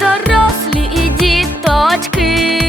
дорослі, і діточки.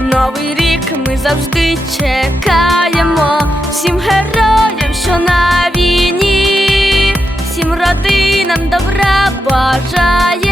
Новий рік ми завжди чекаємо, всім героям, що на війні, всім родинам добра бажає.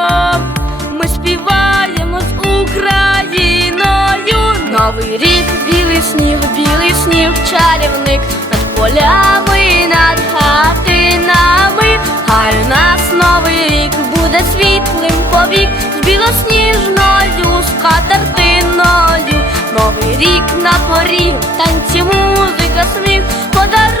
Білий рік, білий сніг, білий сніг, чарівник над полями, над хатинами, хай у нас новий рік буде світлим повік з білосніжною скатертиною. Новий рік на порі, танці, музика, сміх, подарунок.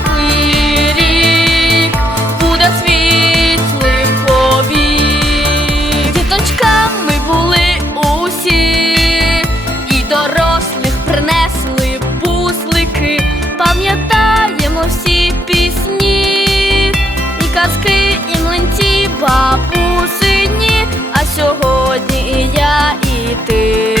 казки і млинці бабусині, а сьогодні і я, і ти.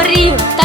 I'm Rio.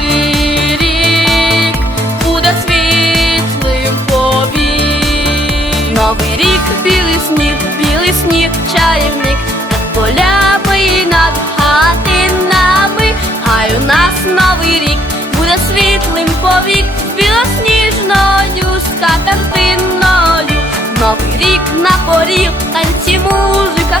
горіх, танці, музика.